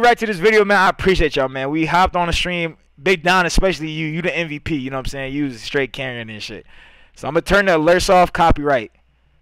right to this video, man. I appreciate y'all, man. We hopped on the stream. Big Don, especially you. You the MVP. You know what I'm saying? You was straight carrying and shit. So I'm gonna turn the alerts off. Copyright.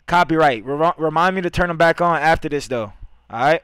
Copyright. Re remind me to turn them back on after this, though. All right.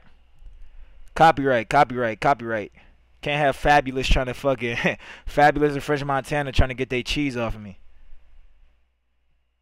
Copyright. Copyright. Copyright. Can't have Fabolous trying to fucking Fabolous and French Montana trying to get their cheese off of me.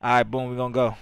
All right, boom. We gonna go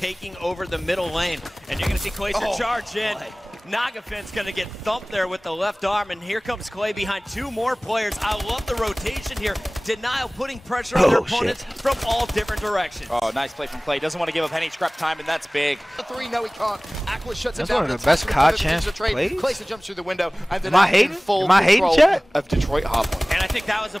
taking over the middle lane. And you're going to see Clayster oh, charge in. Oh Boy. Nagafin's going to get thumped there with the left arm, and here comes Clay behind two more players. I love the rotation here. Denial putting pressure on oh, their opponents shit. from all different directions. Oh, nice play from Clay. Doesn't want to give up any scrap time, and that's big. The three, no, he can't. Aqua shuts that's him down. one of the best COD chance plays. Clayster jumps through the window, and then Am I hating? full Am I hating, chat? of Detroit Hardpoint. And I think that was a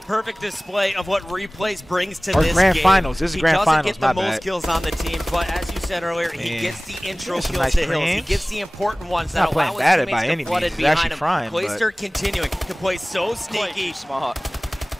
perfect display of what replays brings to or this grand game. finals. This is he grand doesn't get the most bad. kills on the team, but as you said earlier, Man. he gets the intro kills nice to hills. He gets the important ones that Not allow his teammates by to any means. He's behind him. trying, Clayster continuing to play so sneaky. smart.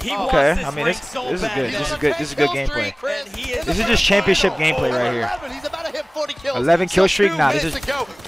He oh, okay, I mean, this, so this is good. This is good. This is good gameplay. Is this is just championship gameplay right here. 11 kill streak. Nah, this is.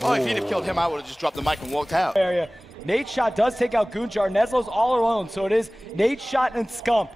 Oh, if he'd have killed him, I would have just dropped the mic and walked out. Area. Nadeshot does take out Goonjar. Neslo's all alone, so it is Nadeshot and Scump.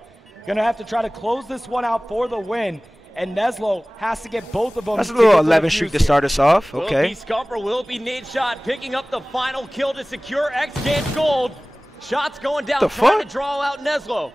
Gonna have to try to close this one out for the win. And Neslo has to get both of them. That's a little 11 streak to start us off. Okay. Will be Scumper, will be Nadeshot picking up the final kill to secure X Games gold. Shots going down, the trying fuck? to draw out Neslo.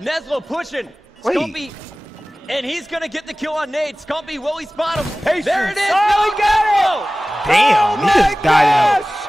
Neslo pushing. Wait. Scumpy. And he's going to get the kill on Nate. Scumpy, will he spot him? Patience. There it is. Oh, no, got it. Damn, oh he just died oh gosh.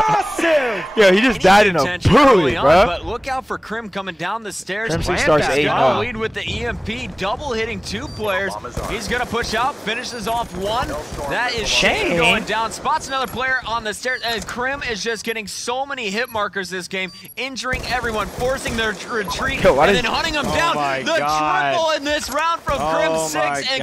Oh my God, massive! Yo, he just died in a bullet, bro. But look out for Krim coming down the stairs. Crimson starts eight. Got a lead with the EMP, double hitting two players. He's gonna push out, finishes off one. That is Shane going down. Spots another player on the stairs, and Krim is just getting so many hit markers this game, injuring everyone, forcing their retreat, Yo, and then hunting them oh down. The God. triple in this round from Krim six, and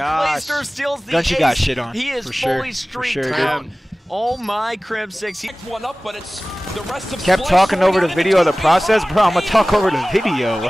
Clayster steals the Gunchy ace. got shit on. He is for fully sure. streaked For sure, down. Oh my, Crimsix. He one up, but it's the rest of kept talking over the video of the process, bro. I'm gonna talk over the video.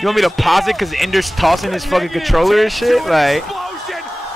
you want me to pause it because Ender's tossing his fucking controller and shit? Like,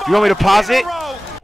you want me to pause it?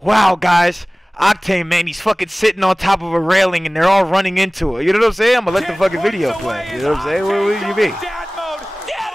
Wow, guys. Octane, man, he's fucking sitting on top of a railing and they're all running into it. You know what I'm saying? I'm gonna let the fucking video play. You know what I'm saying? Where would you be?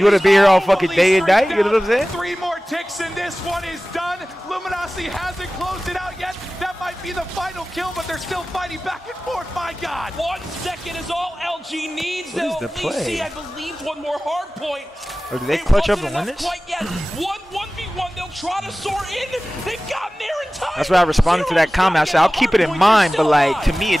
You wanna be here all fucking day and night? You know what I'm saying? Three more ticks and this one is done. Luminosity hasn't closed it out yet. That might be the final kill, but they're still fighting back and forth. My God. One second is all LG needs. What is the play? see, I believe, one more hard point. Or do they clutch up and win this? Quite yet. One, one v one. They'll try to soar in. They've gotten there in time. That's why I responded to that comment. I said I'll keep it in mind, but like to me it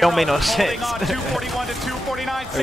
don't make no sense. like,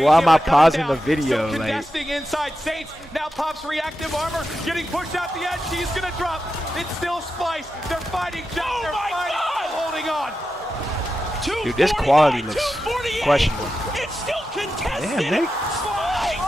why am I pausing the video? Like, inside Saints now pops reactive armor, getting pushed out the edge. He's gonna drop. It's still Spice. They're fighting Jack. Oh They're fighting. God. Holding on. Dude, this quality looks questionable. It's still contested. Damn, they... Spice.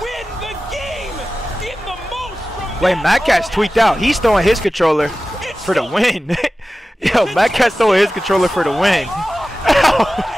Win the game in the most. Wait, Cat's tweaked out. He's throwing his controller for the win. Yo, Cat's throwing his controller for the win. Oh.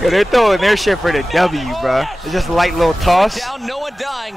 Yo, they're throwing their shit for the W, bro. It's just a light little toss.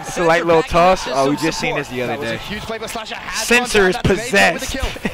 It's a light little toss. Oh, we just seen this the other day. Censor is possessed.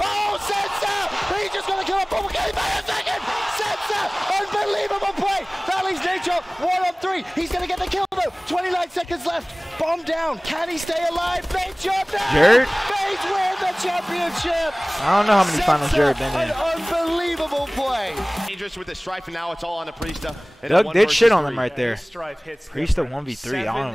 oh, Censor! He's just gonna kill a bubble game by a second! Censor! Unbelievable play! Valley's nature, one on three. He's gonna get the kill though. 29 seconds left. Bomb down. Can he stay alive? Bait job down! Jared? Bait win the championship! I don't know how many finals Jared been in. An unbelievable play. Dangerous with the strife, and now it's all on the Priesta. Doug did shit on them right there. Priesta 1v3. I don't,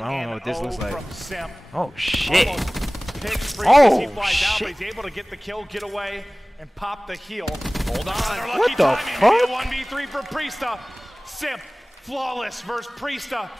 I don't know what this oh looks like. Oh, shit. Oh, shit. He's able to get the kill, get away, and pop the heal. Hold on. What the fuck? 1v3 for Priesta. Simp, flawless versus Priesta.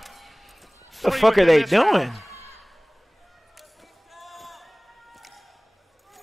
What the fuck are they doing?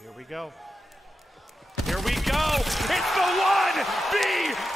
Here we go. Here we go. It's the one B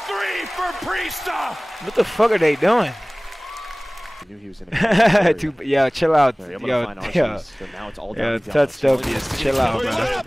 three for Priesta. What the fuck are they doing? I knew he was in a Too, yeah, chill out. Yo, yo, yo, so now it's all yo, down touch dopiest. Chill out, bro.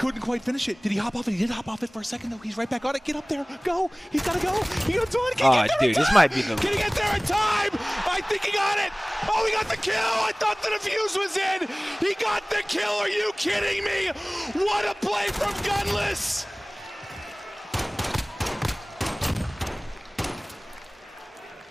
Couldn't quite finish it. Did he hop off it? He did hop off it for a second, though. He's right back on it. Get up there. Go. He's got to go. He got to it. Can Oh, dude, this might be the. Can he get there in time? I think he got it. Oh, he got the kill. I thought the defuse was in. He got the kill. Are you kidding me? What a play from Gunless.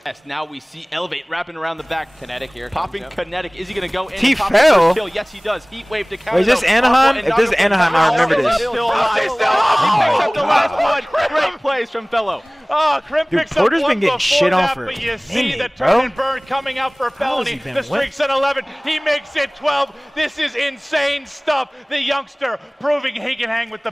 Yes, now we see Elevate wrapping around the back. Kinetic here. Popping comes, kinetic. Is he going to go in? He and pop fell. Kill? Yes, he does. Heat wave to counter. Wait, is this. Anaheim? Aqua If this is Anaheim, I remember He's this. Still alive. He's still He alive. picks up the oh, last one. Great plays from Fellow. Ah, oh, Crim Dude, picks Porter's up been one getting before shit on that, for but you a see the minute, turn bro. and burn coming out for How has felony. he been The wet? streak's at 11. He makes it 12. This is insane stuff. The youngster proving he can hang with the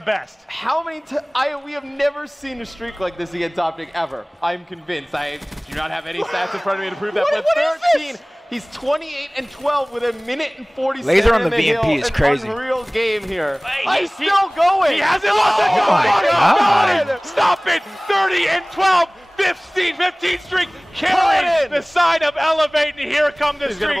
best. How many t- I we have never seen a streak like this against Optic ever. I'm convinced. I do not have any stats in front of me to prove that. What- but what is 13, he's 28 and 12 with a minute and 40 Laser on in the. VMP is An crazy. Unreal game here. Hey, he's he- still going. He hasn't lost a Oh go. my God. Got it. Stop it. 30 and 12. 15, 15 streak Cut carries it. the side of Elevate, and here come the He's streaks,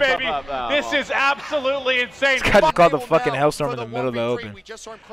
baby. up. Oh, this well. is absolutely insane. This guy just called the fucking hellstorm in the middle of the open.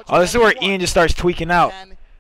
Oh, this is where Ian just starts tweaking out.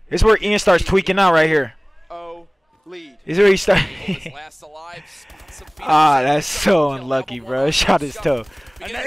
This is where Ian starts tweaking out right here. Oh, lead. This is where he starts. Last alive. Some feet ah, that's so unlucky, bro. Shot his toe.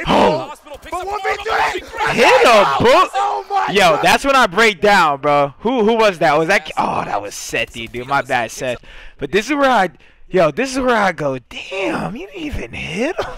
Oh. But what we doing? Hit a book. Oh Yo, that's when I break down, bro. Who who was that? Was that? Oh, that was Seth, dude. My bad, Seth. But this is where I, yo, this is where I go. Damn, you didn't even hit him.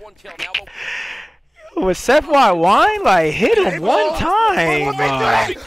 One kill now. but Was Seth White wine like hit him one time? we doing?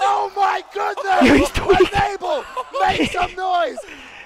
Oh my goodness! Yo, he's tweaking. Unable! Make some noise!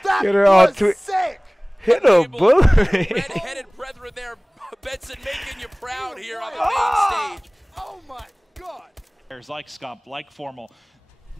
That Yo, they're was twe- sick! hit a bullet. red-headed brethren there, Benson making you proud here on the main stage. Oh, oh my god! Players like Scump, like Formal,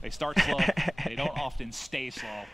they start slow. they don't often stay slow.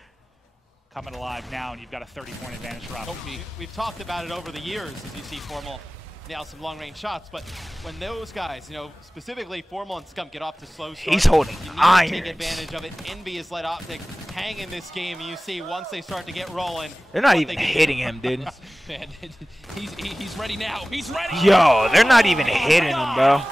Coming alive now, and you've got a 30-point advantage for Optic. Oh, we, we've talked about it over the years as you see Formal nail some long-range shots, but when those guys, you know, specifically Formal and Scump get off to slow starts, He's holding you need to take advantage of it. Envy has let Optic hang in this game, and you see once they start to get rolling, They're not even hitting him, dude. Man, he's, he's ready now. He's ready. Yo, they're not even oh hitting him, bro.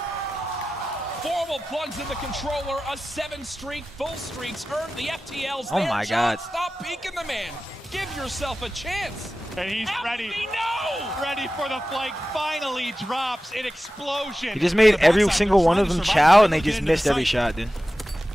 Formal plugs in the controller. A seven streak, full streaks earned the FTLs. Oh my God. Stop peeking the man. Give yourself a chance. And he's Help ready. me, no! Ready for the flank. Finally drops an explosion. He just made every backside, single one of them chow, and they just missed the every site. shot, dude.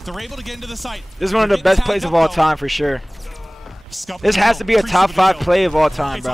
They're able to get into the site. This is one of the best plays of all time for sure. This has to be a top five play of all time, bro.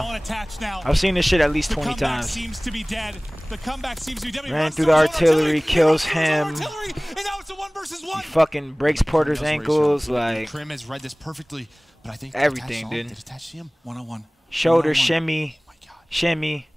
I've seen this shit at least 20 times. seems to be dead. The comeback seems to be dead. Ran through the artillery, kills him. towards artillery, and now it's a one versus one. He fucking breaks Porter's ankles, like Krim has read this perfectly, but I think Everything, dude. Did attach him one on one. shoulder One-on-one. shimmy, Oh my God. shimmy.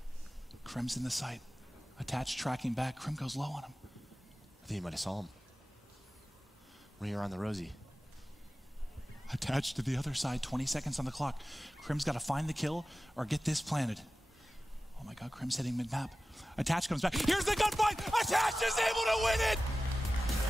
Krim's in the sight. Attached tracking back. Krim goes low on him. I think you might have saw him. When you were on the Rosie. Attached to the other side. 20 seconds on the clock. Krim's got to find the kill or get this planted. Oh my God, Krim's hitting mid map. Attach comes back. Here's the gunfight. Attach is able to win it.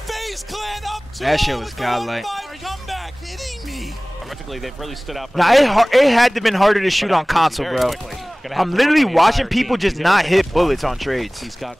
FaZe Clan up 2 That shit was with the godlike. 1-5 comeback. Hitting me. Horrifically, they've really stood out. for Nah, it, har- it had to have been harder to shoot But on accuracy console, very bro. quickly. I'm literally work on the watching people team. just He's not hit pick up one. bullets on trades. He's got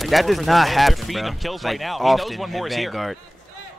Like, that does for not them. They're happen, feeding bro. kills Like right now. He knows often one more in is here.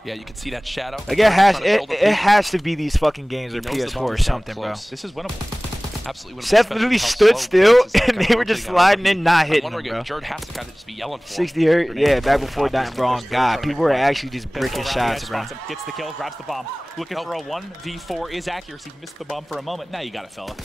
Vanguard. Yeah, you can see that shadow. Like it has, to it, it peek. has to be these fucking games or He knows the PS4 or something, bro. This is winnable. Absolutely winnable. Seth literally stood still, and they were just sliding in, not hitting him, bro. if Jerd has to kind of just be yelling for 60 hertz, Grenade yeah, back before top. dying, He's bro. On God, people make were actually just Pistol bricking shots, bro. Gets the kill, grabs the bomb. Looking for a one. V4 is accuracy. Missed the bomb for a moment. Now you got it, fella.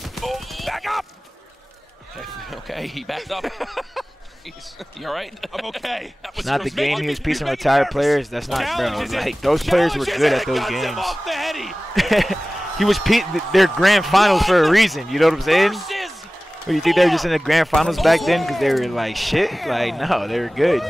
Back up. Okay, he backed up. He's, you all right? I'm okay. That was Not the game he was He's piecing retired nervous. players. That's not, bro. Challenges it. Like those players were good at those games. off the heady. he was pe- their grand finals for a reason. You know what I'm saying? Versus Or you think they were just in the grand finals back then because they were like shit? Like no, they were good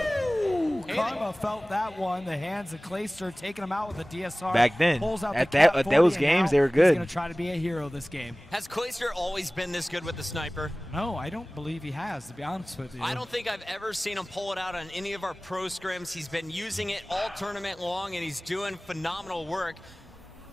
Karma felt that one. The hands of Clayster taking him out with a DSR. back then. Pulls out At the that at uh, those games, they were good. He's going to try to be a hero this game. Has Clayster always been this good with the sniper? No, I don't believe he has, to be honest with you. I don't think I've ever seen him pull it out on any of our pro scrims. He's been using it all tournament long, and he's doing phenomenal work.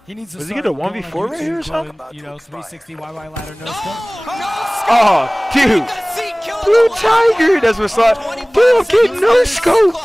He needs to Was he get a 1v4 right here or something? You know, 360 YY ladder no No, scope. no, Oh, dude, the seat killing blue tiger. That's what's oh, up. Dude, I'm getting no left in scope.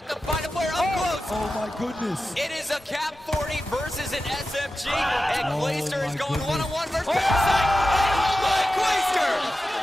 Bomb. He's about to find a player up close. Oh my goodness. It is a Cap 40 versus an SFG, oh and Oh Clayster is going goodness. one-on-one versus Parasite. Oh my Clayster!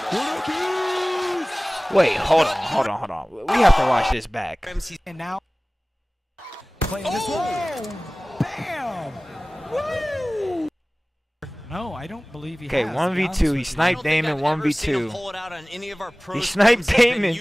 Wait, hold on, hold on, hold on. We have to watch this back. And now playing this oh! one. Bam! Woo! No, I don't believe he Okay, has. to 1v2. He sniped Damon I've ever seen him 1v2. pull it out on any of our pro He sniped Damon.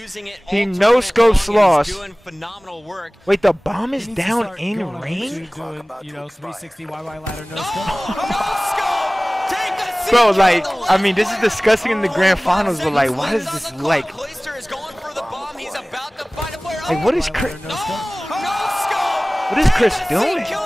He no scopes long, and lost. He's doing phenomenal work. Wait, the bomb is He needs to down in range? YouTube Doing, you know, 360 YY ladder no No scope. scope! Take a seat Bro, like, I mean, this is disgusting in the oh, grand finals, but like, why is this on the clock. like, Clayster is going for the bomb. He's about to find a player. like, what oh, is Oh, Chris? No, no scope! What is Chris Take a seat, doing?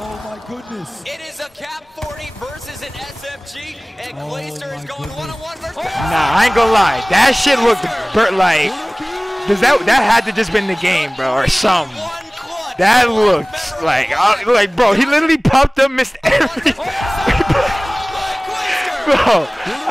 Oh my goodness. It is a cap 40 versus an SFG, and Oh Clayster is my going goodness. one on one versus. Nah, I ain't gonna lie. That shit looked bur- like. Does that that had to just been the game, bro, or something? That looked like, uh, like, bro, he literally popped up, missed everything. bro,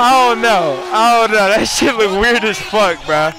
I don't know. I don't know. That shit look weird as fuck, bro.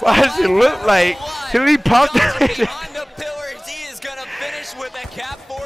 Why does it look like he literally popped up?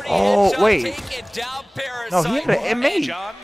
Behind the pillars, he is gonna finish with a cap 40 Oh, wait. Down, No, he had an M8. John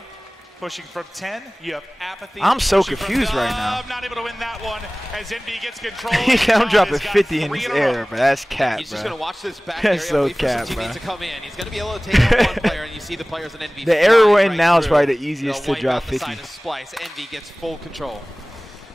pushing from 10. You have apathy. I'm so confused right now. Dub, Not able to win that one as Envy gets control. I'm dropping 50 in three this air, but that's cap, He's just going to watch this back That's area, so cap, some bro. to come in. He's going to be able to take out one player, and you see the players in NV The area we're in right now is probably the easiest They'll to drop out the 50. side of Splice. Envy gets full control.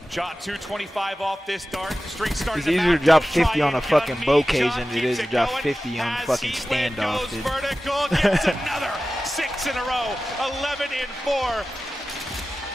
John 225 off this dart. Streak starting It's easier to drop 50 on a fucking bow cage than it is to drop 50 on as fucking standoff, dude. vertical, gets another six in a row. 11 in four.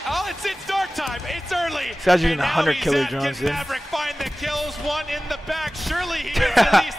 Oh, it's it's dark time. It's early. This guy's using And 100 killer drones, Can. Maverick find the kills. One in the back. Surely he gets at least.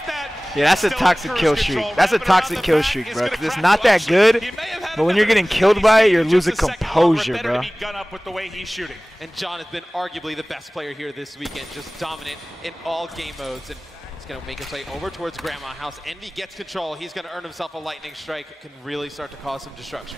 Yeah, that's a toxic kill streak. That's a toxic kill streak, He's bro. gonna 'cause it's not that good, He may have had but when you're getting killed by it, you're losing composure, bro. Better to be gun up with the way he's shooting. And John has been arguably the best player here this weekend, just dominant in all game modes. And he's going to make his way over towards Grandma House. Envy gets control. He's going to earn himself a lightning strike. Can really start to cause some destruction.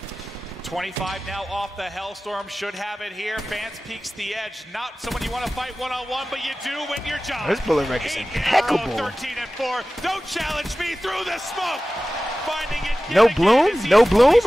25 now off the Hellstorm. Should have it here. Vance peeks the edge. Not someone you want to fight one-on-one, but you do win your job. This bullet wreck is Eight in a row, impeccable. 13 4. Don't challenge me through the smoke. Finding it No bloom, no bloom,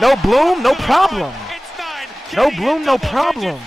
no bloom, no problem. front. It's nine. No bloom, no problem.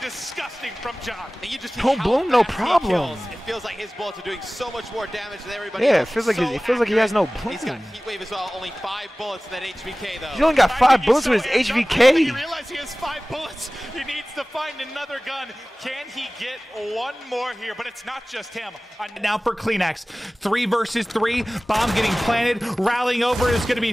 Been disgusting from John. And you just see No bloom, no problem. It feels like his bullets are doing so much more damage than everybody Yeah, it feels like so it feels like he has no He's got bloom. heat wave as well. Only five bullets in that HVK though. He's only got five think he's bullets so with his amped up that He HVK. he has five bullets. He needs to find another gun. Can he get one more here? But it's not just him. Now for Kleenex. Three versus three. Bomb getting planted. Rallying over is going to be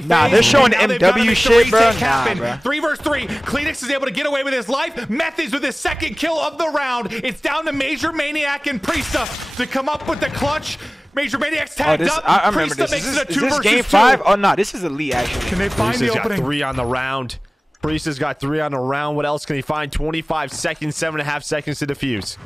Nah, FaZe. they're showing Now they've gotta MW shit, bro. Nah, bro. Three versus three. Kleenex is able to get away with his life. Methodz with his second kill of the round. It's down to Major Maniac and Priesta to come up with the clutch. Major Maniac's Oh, tagged this up. I, I remember Priesta this. makes Is it a two is this versus game two. five? Oh no, this is elite actually. Can they find the Priesta's got three on the round. Priesta's got three on the round. What else can he find? 25 seconds, seven and a half seconds to defuse.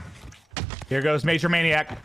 Here goes Major Maniac.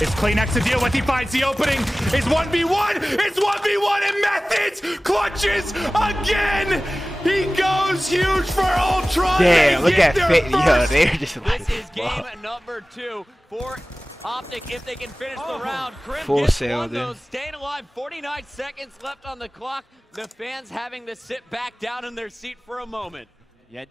It's Kleenex to deal with. He finds the opening. It's 1v1. It's 1v1 and Methodz clutches again. He goes huge for Ultron. Damn, look at their Fit. Yo, they're just like This is game fuck. number two for Optic if they can finish the oh. round. Krim Full gets sail, one, dude. though, staying alive. 49 seconds left on the clock. The fans having to sit back down in their seat for a moment. Yet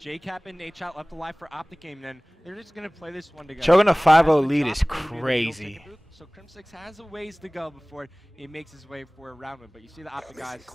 JKap and H-Out left alive for Optic game. Then they're just gonna play this one together. Choking a Bomb 5-0 lead is maybe they'll take a crazy. So Crimsix has a ways to go before he makes his way for a round win. But you see the Optic guys,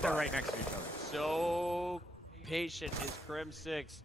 they're right next to each other. So patient is Crimsix.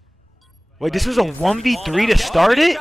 Wait, this was a 1v3 to start it?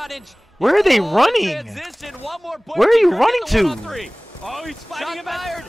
Where are they running? Transition, one more point. Where are you running gets the one to? Oh, he's fighting him fired.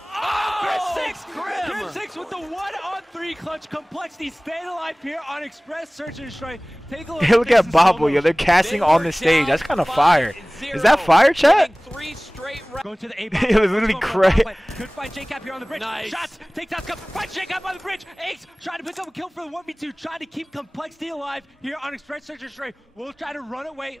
Oh, Crimsix, Krim. Crimsix with the one on three clutch complexity. Staying alive here on Express Search and Destroy. Take a look. Hey, look at in Bobble, slow yo. They're casting They on the stage. That's kind of fire. 5-0, Is that fire, chat? Three straight rounds. Going to the A It was literally crazy. Could find JKap here on the bridge. Nice. Shots. Takedowns come. Fight JKap on the bridge. Ace trying to pick up a kill for the 1v2. Trying to keep complexity alive here on Express Search and Destroy. We'll try to run away,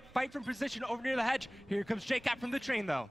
fight from position over near the hedge. Here comes JKap from the train though.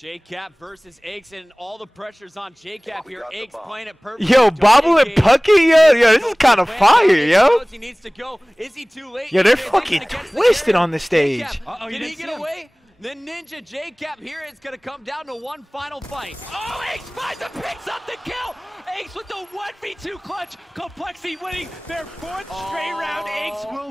JKap versus Aches, and all the pressure's on JKap here. Aches playing it perfectly. Yo, Don't Bobble and engage. Pucky, yo, yo, this is kind of Plan fire, yo. knows He needs to go. Is he too late? Yo, they're fucking twisted on the stage. Uh-oh, you Can he get away? The Ninja JKap here is going to come down to one final fight. Oh, Aches finds and picks up the kill. Ace with the 1v2 clutch. Complexity winning their fourth straight oh. round. Inks will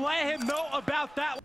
let him know about that.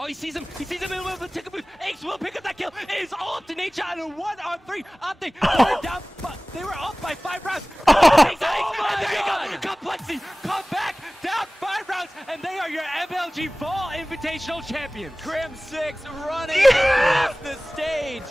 Oh, he sees him. He sees him in the middle of the ticket booth. Inks will pick up that kill. It is all up to Nadeshot and a one on three. Optic. They were down. but They were up by five rounds. Inks, Inks, and there you go. Complexity. Come back. Down five rounds. And they are your MLG Fall Invitational champions. Crimsix running across the stage.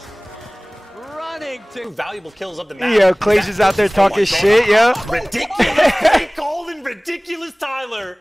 Running to valuable kills of the match. Yo, Clay's is out there talking shit, yo. Ridiculous. They called in ridiculous Tyler.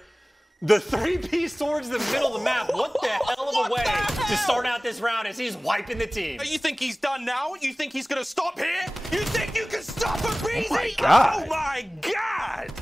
The three-piece swords in the middle of the map. What the hell of a way to start out this round as he's wiping the team. You think he's done now? You think he's gonna stop here? You think you can stop him, Breezy? Oh my God. Oh my God!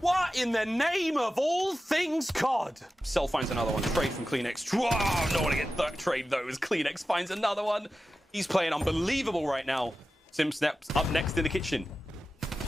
What in the name of all things COD? Cell finds another one. Trade from Kleenex. Wow, don't want to get that trade though as Kleenex finds another one. He's playing unbelievable right now. Sim Snaps up next in the kitchen.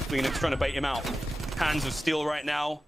Kleenex trying to bait him out. Hands of steel right now.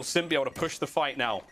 Will Sim be able to push the fight now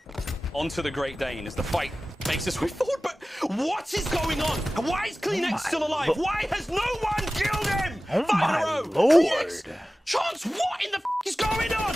onto the Great Dane as the fight makes its way forward? But what is going on? Why is Kleenex oh still alive? Why has no one killed him? Oh Five my in a row. lord. Kleenex! Chance, what in the f is going on?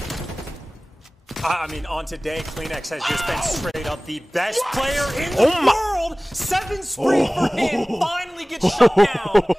I mean, on today, Kleenex has just been straight up the best player in oh the Oh world. Seven spree for oh. him. Finally gets shut down.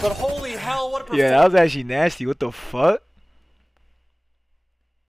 But holy hell, what a Yeah, that was actually nasty. What the fuck?